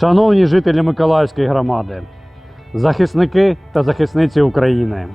Шановні жителі Миколаївської громади, захисники та захисниці України.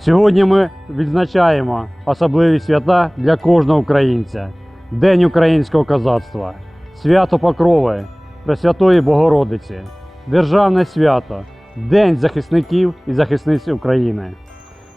Сьогодні ми відзначаємо особливі свята для кожного українця: День українського козацтва, свято Покрови, Пресвятої Богородиці, Державне свято, День захисників і захисниць України.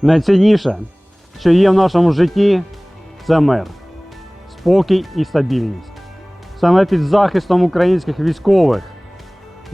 Найцінніше, що є в нашому житті, це мир, спокій і стабільність. Саме під захистом українських військових,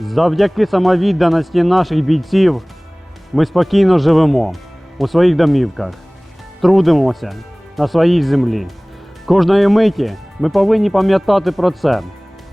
завдяки самовідданості наших бійців, ми спокійно живемо у своїх домівках, трудимося на своїй землі. Кожної миті ми повинні пам'ятати про це,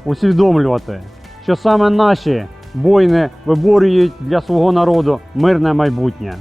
усвідомлювати, що саме наші воїни виборюють для свого народу мирне майбутнє.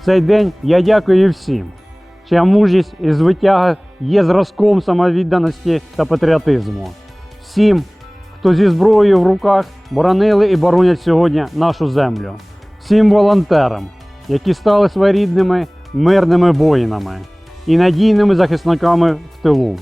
В цей день я дякую всім, чия мужність і звитяга є зразком самовідданості та патріотизму. Всім, хто зі зброєю в руках боронили і боронять сьогодні нашу землю. Всім волонтерам, які стали своєрідними мирними воїнами і надійними захисниками в тилу.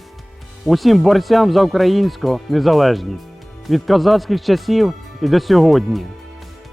Усім борцям за українську незалежність від козацьких часів і до сьогодні,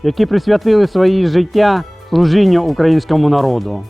які присвятили своє життя служінню українському народу.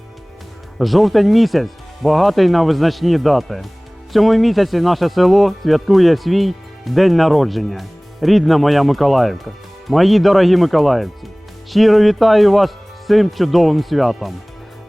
Жовтень місяць багатий на визначні дати. В цьому місяці наше село святкує свій день народження. Рідна моя Миколаївка, мої дорогі миколаївці, щиро вітаю вас з цим чудовим святом.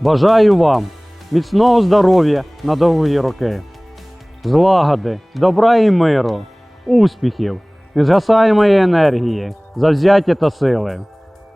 Бажаю вам міцного здоров'я на довгі роки, злагоди, добра і миру, успіхів, незгасаємої енергії, завзяття та сили.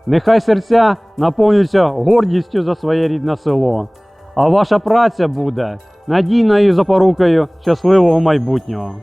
Нехай серця наповнюються гордістю за своє рідне село, а ваша праця буде надійною запорукою щасливого майбутнього,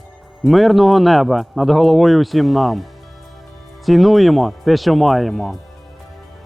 мирного неба над головою усім нам. Цінуємо те, що маємо.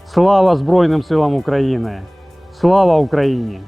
Слава Збройним силам України! Слава Україні!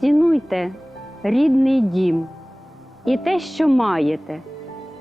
Цінуйте рідний дім і те, що маєте,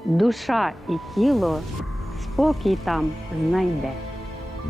душа і тіло спокій там знайде.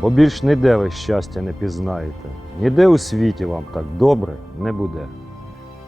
Бо більш ніде ви щастя не пізнаєте, ніде у світі вам так добре не буде.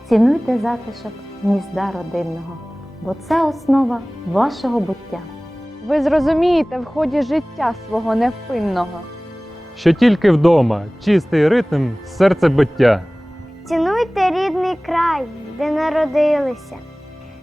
Цінуйте затишок гнізда родинного, бо це основа вашого буття. Ви зрозумієте в ході життя свого невпинного. що тільки вдома чистий ритм серцебиття. Цінуйте рідний край, де народилися,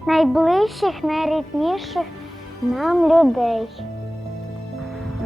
найближчих, найрідніших нам людей.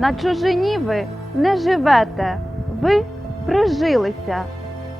На чужині ви не живете, ви прижилися.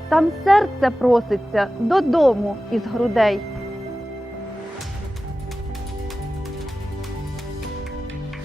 Там серце проситься додому із грудей.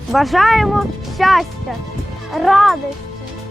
Бажаємо щастя, радості,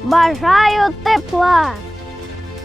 бажаю тепла,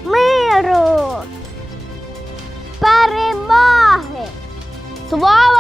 миру, перемоги. Слава